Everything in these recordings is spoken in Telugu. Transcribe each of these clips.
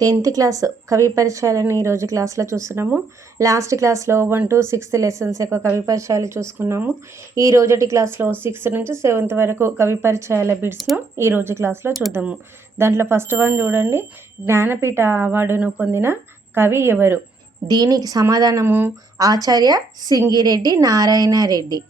టెన్త్ క్లాస్ కవి పరిచయాలని ఈరోజు క్లాస్లో చూస్తున్నాము. లాస్ట్ క్లాస్లో వన్ టు సిక్స్త్ లెసన్స్ యొక్క కవి పరిచయాలు చూసుకున్నాము. ఈ రోజటి క్లాస్లో సిక్స్త్ నుంచి సెవెంత్ వరకు కవి పరిచయాల బిడ్స్ను ఈ రోజు క్లాస్లో చూద్దాము. దాంట్లో ఫస్ట్ వన్ చూడండి. జ్ఞానపీఠ అవార్డును పొందిన కవి ఎవరు? దీనికి సమాధానము ఆచార్య సింగిరెడ్డి నారాయణ రెడ్డి.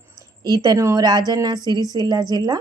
ఇతను రాజన్న సిరిసిల్ల జిల్లా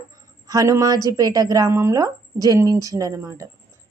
హనుమాజిపేట గ్రామంలో జన్మించిండనమాట.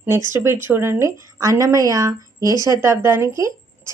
నెక్స్ట్ బిట్ చూడండి. అన్నమయ్య ఏ శతాబ్దానికి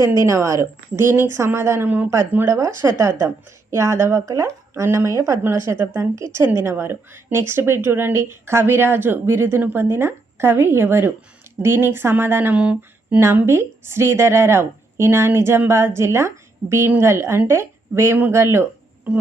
చెందినవారు? దీనికి సమాధానము పదమూడవ శతాబ్దం. యాదవకుల అన్నమయ్య పదమూడవ శతాబ్దానికి చెందినవారు. నెక్స్ట్ బిట్ చూడండి. కవిరాజు బిరుదును పొందిన కవి ఎవరు? దీనికి సమాధానము నంబి శ్రీధరరావు. ఈయన నిజామాబాద్ జిల్లా భీమ్గల్ అంటే వేముగల్లు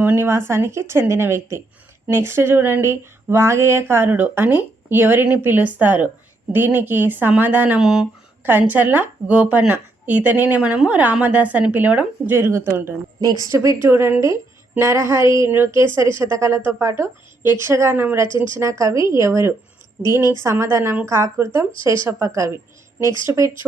నివాసానికి చెందిన వ్యక్తి. నెక్స్ట్ చూడండి. వాగేయకారుడు అని ఎవరిని పిలుస్తారు? దీనికి సమాధానము కంచర్ల గోపన్న. ఇతనినే మనము రామదాస్ అని పిలవడం జరుగుతుంటుంది. నెక్స్ట్ బిట్ చూడండి. నరహరి నృకేసరి శతకాలతో పాటు యక్షగానం రచించిన కవి ఎవరు? దీనికి సమాధానం కాకృతం శేషప్ప కవి. నెక్స్ట్ బిట్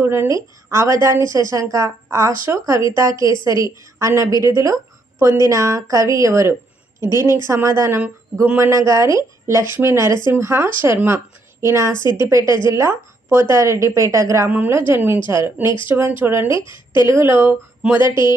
చూడండి. అవధాని శశాంక ఆశు కవితా కేసరి అన్న బిరుదులు పొందిన కవి ఎవరు? దీనికి సమాధానం గుమ్మన్న గారి లక్ష్మీ నరసింహ శర్మ. ఈయన సిద్దిపేట జిల్లా పోతారెడ్డిపేట గ్రామంలో జన్మించారు. నెక్స్ట్ వన్ చూడండి. తెలుగులో మొదటి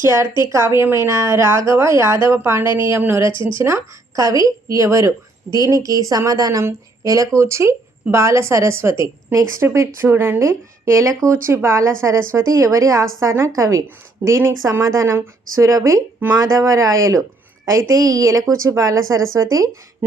త్యార్థి కావ్యమైన రాఘవ యాదవ పాండనీయంను రచించిన కవి ఎవరు? దీనికి సమాధానం ఎలకూచి బాల సరస్వతి నెక్స్ట్ బిట్ చూడండి. ఎలకూచి బాల సరస్వతి ఎవరి ఆస్థాన కవి? దీనికి సమాధానం సురభి మాధవరాయలు. అయితే ఈ ఎలకూచి బాల సరస్వతి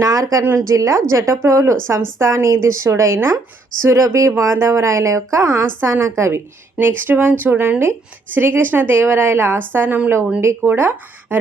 నార్కర్నూలు జిల్లా జటప్రోలు సంస్థానీధుషుడైన సురభి మాధవరాయల యొక్క ఆస్థాన కవి. నెక్స్ట్ వన్ చూడండి. శ్రీకృష్ణ దేవరాయల ఆస్థానంలో ఉండి కూడా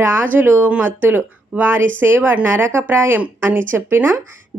రాజులు మత్తులు వారి సేవ నరకప్రాయం అని చెప్పిన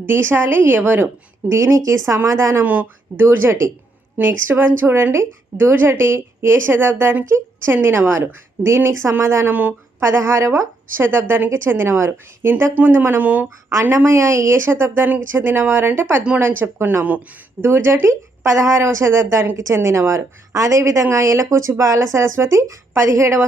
దీశాలి ఎవరు? దీనికి సమాధానము దూర్జటి. నెక్స్ట్ వన్ చూడండి. దూర్జటి ఏ శతాబ్దానికి చెందినవారు? దీనికి సమాధానము పదహారవ శతాబ్దానికి చెందినవారు. ఇంతకుముందు మనము అన్నమయ్య ఏ శతాబ్దానికి చెందినవారు అంటే పదమూడు అని చెప్పుకున్నాము. దూర్జటి పదహారవ శతాబ్దానికి చెందినవారు. అదేవిధంగా ఎలకూచి బాల సరస్వతి పదిహేడవ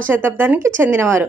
శతాబ్దానికి చెందినవారు.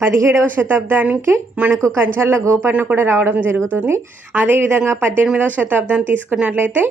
పదిహేడవ శతాబ్దానికి మనకు కంచర్ల గోపన్న కూడా రావడం జరుగుతుంది. అదేవిధంగా పద్దెనిమిదవ శతాబ్దం తీసుకున్నట్లయితే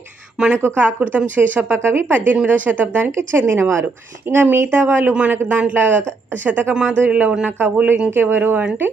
మనకు కాకృతం శేషప్ప కవి పద్దెనిమిదవ శతాబ్దానికి చెందినవారు. ఇంకా మిగతా వాళ్ళు మనకు దాంట్లో శతకమాధురిలో ఉన్న కవులు ఇంకెవరు అంటే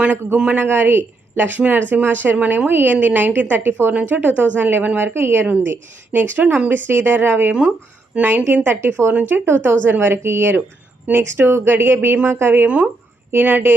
మనకు గుమ్మన గారి లక్ష్మీ నరసింహ శర్మనేమో ఏంది నైన్టీన్ థర్టీ ఫోర్ నుంచి టూ థౌజండ్ లెవెన్ వరకు ఇయర్ ఉంది. నెక్స్ట్ నంబి శ్రీధర్ రావు ఏమో నైన్టీన్ థర్టీ ఫోర్ నుంచి టూ థౌజండ్ వరకు ఇయర్. నెక్స్ట్ గడిగే భీమా కవి ఏమో ఈనాటి డే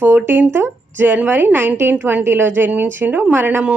ఫోర్టీన్త్ జనవరి నైన్టీన్ ట్వంటీలో జన్మించిండు. మరణము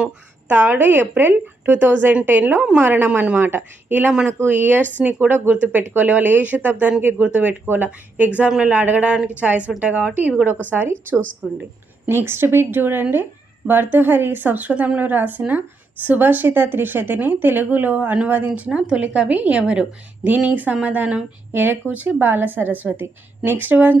థర్డ్ ఏప్రిల్ టూ థౌజండ్ టెన్లో మరణం అనమాట ఇలా మనకు ఇయర్స్ని కూడా గుర్తుపెట్టుకోవాలి. వాళ్ళు ఏ శతాబ్దానికి గుర్తుపెట్టుకోవాలి? ఎగ్జామ్లలో అడగడానికి ఛాయిస్ ఉంటాయి కాబట్టి ఇవి కూడా ఒకసారి చూసుకోండి. నెక్స్ట్ బిట్ చూడండి. భర్తృహరి సంస్కృతంలో రాసిన సుభాషిత త్రిశతిని తెలుగులో అనువదించిన తొలి కవి ఎవరు? దీనికి సమాధానం ఎలకూచి బాల సరస్వతి. నెక్స్ట్ వన్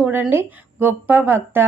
చూడండి. గొప్ప వక్త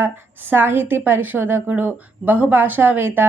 సాహితీ పరిశోధకుడు బహుభాషావేత్త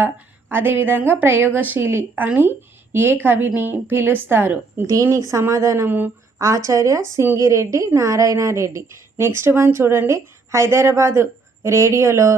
అదేవిధంగా ప్రయోగశీలి అని ఏ కవిని పిలుస్తారు? దీనికి సమాధానము ఆచార్య సింగిరెడ్డి నారాయణారెడ్డి. నెక్స్ట్ వన్ చూడండి. హైదరాబాదు రేడియోలో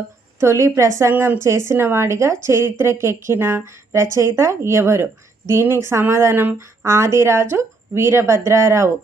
తొలి ప్రసంగం చేసిన వాడిగా చరిత్రకెక్కిన రచయిత ఎవరు? దీనికి సమాధానం ఆదిరాజు వీరభద్రారావు.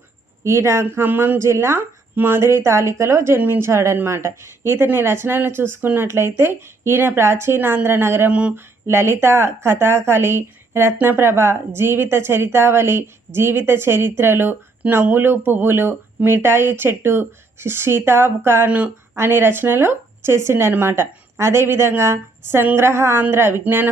ఈయన ఖమ్మం జిల్లా మాధురి తాలికలో జన్మించాడనమాట. ఇతని రచనలను చూసుకున్నట్లయితే ఈయన ప్రాచీనాంధ్ర నగరము లలిత కథాకళి రత్నప్రభ జీవిత చరితావళి జీవిత చరిత్రలు నవ్వులు పువ్వులు మిఠాయి చెట్టు సీతాబుకాను అనే రచనలు చేసిండనమాట. అదేవిధంగా సంగ్రహ ఆంధ్ర విజ్ఞాన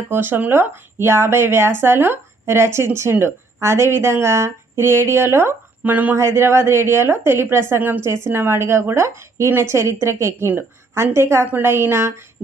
కోశంలో యాభై వ్యాసాలు రచించిండు. అదేవిధంగా రేడియోలో మనము హైదరాబాద్ రేడియోలో తెలి ప్రసంగం చేసిన వాడిగా కూడా ఈయన చరిత్రకి ఎక్కిండు అంతేకాకుండా ఈయన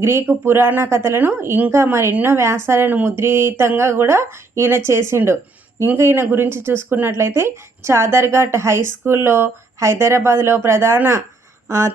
గ్రీకు పురాణ కథలను ఇంకా మరెన్నో వ్యాసాలను ముద్రితంగా కూడా ఈయన చేసిండు. ఇంకా ఈయన గురించి చూసుకున్నట్లయితే చాదర్ఘాట్ హై స్కూల్లో హైదరాబాద్లో ప్రధాన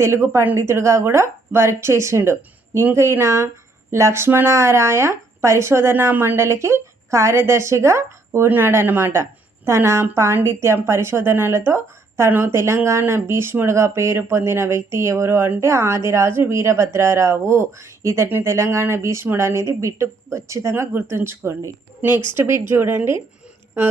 తెలుగు పండితుడిగా కూడా వర్క్ చేసిండు. ఇంకా ఈయన లక్ష్మణరాయ పరిశోధనా మండలికి కార్యదర్శిగా ఉన్నాడనమాట తన పాండిత్యం పరిశోధనలతో తను తెలంగాణ భీష్ముడుగా పేరు పొందిన వ్యక్తి ఎవరు అంటే ఆదిరాజు వీరభద్రారావు. ఇతడిని తెలంగాణ భీష్ముడు అనేది బిట్టు ఖచ్చితంగా గుర్తుంచుకోండి. నెక్స్ట్ బిట్ చూడండి.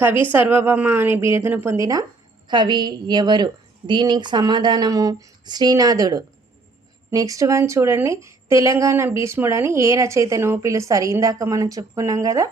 కవి సర్వభమ అనే బిరుదును పొందిన కవి ఎవరు? దీనికి సమాధానము శ్రీనాథుడు. నెక్స్ట్ వన్ చూడండి. తెలంగాణ భీష్ముడు అని ఏ రచయితను పిలుస్తారు. ఇందాక మనం చెప్పుకున్నాం కదా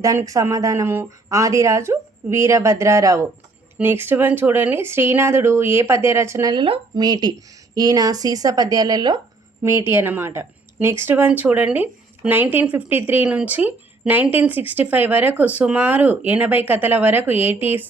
దానికి సమాధానము ఆదిరాజు వీరభద్రారావు. నెక్స్ట్ వన్ చూడండి. శ్రీనాథుడు ఏ పద్య రచనలలో మీటి? ఈయన సీస పద్యాలలో మేటి అన్నమాట. నెక్స్ట్ వన్ చూడండి. నైన్టీన్ ఫిఫ్టీ త్రీ నుంచి నైన్టీన్ సిక్స్టీ ఫైవ్ వరకు సుమారు ఎనభై కథల వరకు ఎయిటీస్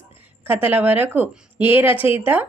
కథల వరకు ఏ రచయిత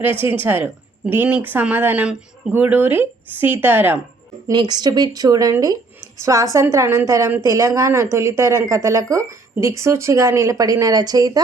రచించారు? దీనికి సమాధానం గూడూరి సీతారాం. నెక్స్ట్ బిట్ చూడండి. స్వాతంత్ర అనంతరం తెలంగాణ తొలితరం కథలకు దిక్సూచిగా నిలబడిన రచయిత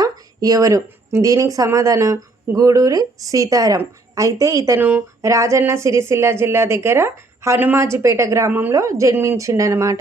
ఎవరు? దీనికి సమాధానం గూడూరి సీతారాం. అయితే ఇతను రాజన్న సిరిసిల్ల జిల్లా దగ్గర హనుమాజిపేట గ్రామంలో జన్మించిండనమాట.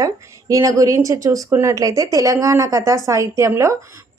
ఈయన గురించి చూసుకున్నట్లయితే తెలంగాణ కథా సాహిత్యంలో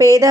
పేద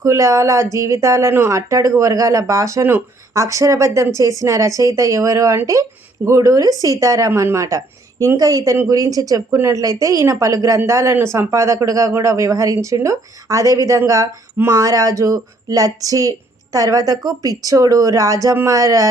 కులాల జీవితాలను అట్టడుగు వర్గాల భాషను అక్షరబద్ధం చేసిన రచయిత ఎవరు అంటే గూడూరి సీతారాం అనమాట ఇంకా ఇతని గురించి చెప్పుకున్నట్లయితే ఈయన పలు గ్రంథాలను సంపాదకుడిగా కూడా వ్యవహరించిండు. అదేవిధంగా మారాజు లచ్చి తర్వాతకు పిచ్చోడు రాజమ్మ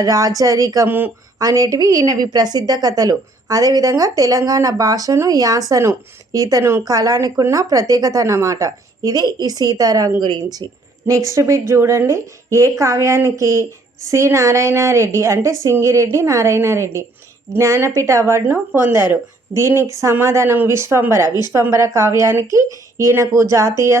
రాజరికము అనేటివి ఈయనవి ప్రసిద్ధ కథలు. అదేవిధంగా తెలంగాణ భాషను యాసను ఇతను కళానికున్న ప్రత్యేకత అన్నమాట ఇది ఈ సీతారాం గురించి. నెక్స్ట్ బిట్ చూడండి. ఏ కావ్యానికి సి. నారాయణ రెడ్డి అంటే సింగిరెడ్డి నారాయణ రెడ్డి జ్ఞానపీఠ అవార్డును పొందారు. దీనికి సమాధానం విశ్వంబర. విశ్వంబర కావ్యానికి ఈయనకు జాతీయ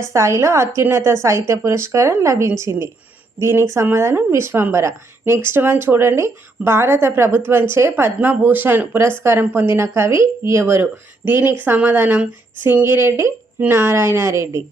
స్థాయిలో అత్యున్నత సాహిత్య పురస్కారం లభించింది. దీనికి సమాధానం విశ్వంబర. నెక్స్ట్ వన్ చూడండి. భారత ప్రభుత్వంచే పద్మభూషణ్ పురస్కారం పొందిన కవి ఎవరు? దీనికి సమాధానం సింగిరెడ్డి నారాయణారెడ్డి.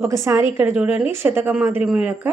ఒకసారి ఇక్కడ చూడండి. శతకమాద్రి యొక్క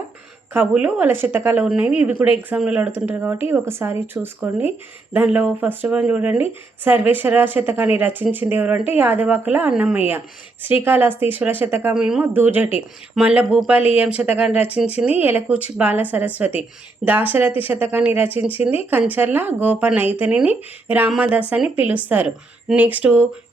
కవులు వాళ్ళ శతకాలు ఉన్నాయి. ఇవి కూడా ఎగ్జామ్లలో అడుగుతుంటారు కాబట్టి ఒకసారి చూసుకోండి. దానిలో ఫస్ట్ వన్ చూడండి. సర్వేశ్వర శతకాన్ని రచించింది ఎవరు అంటే యాదవాకుల అన్నమయ్య. శ్రీకాళహస్తీశ్వర శతకం ఏమో దూజటి. మళ్ళీ భూపాలీయం శతకాన్ని రచించింది? ఎలకూచి బాల సరస్వతి. దాశరథి శతకాన్ని రచించింది కంచర్ల గోపన్న ఇతనిని రామదాస్ అని పిలుస్తారు. నెక్స్ట్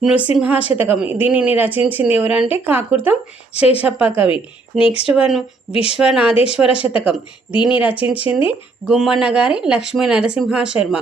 నృసింహ శతకం. దీనిని రచించింది ఎవరంటే కాకుర్తం శేషప్ప కవి. నెక్స్ట్ వన్ విశ్వనాథేశ్వర శతకం. దీన్ని రచించింది గుమ్మన్న గారి లక్ష్మీ నరసింహ శర్మ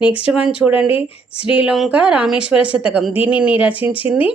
నెక్స్ట్ వన్ చూడండి. శ్రీలంక రామేశ్వర శతకం. దీనిని రచించింది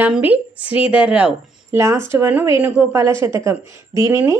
నంబి శ్రీధర్ రావు. Last one Venugopala Shatakam. దీనిని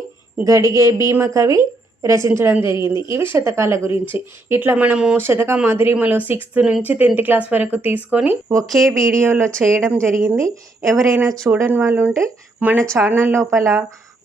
గడిగే భీమ కవి రచించడం జరిగింది. ఇవి శతకాల గురించి. ఇట్లా మనము శతక మధురిమలో సిక్స్త్ నుంచి టెన్త్ క్లాస్ వరకు తీసుకొని ఒకే వీడియోలో చేయడం జరిగింది. ఎవరైనా చూడని వాళ్ళు ఉంటే మన ఛానల్ లోపల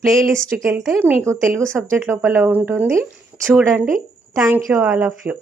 ప్లేలిస్ట్కి వెళ్తే మీకు తెలుగు సబ్జెక్ట్ లోపల ఉంటుంది. చూడండి. Thank you all of you.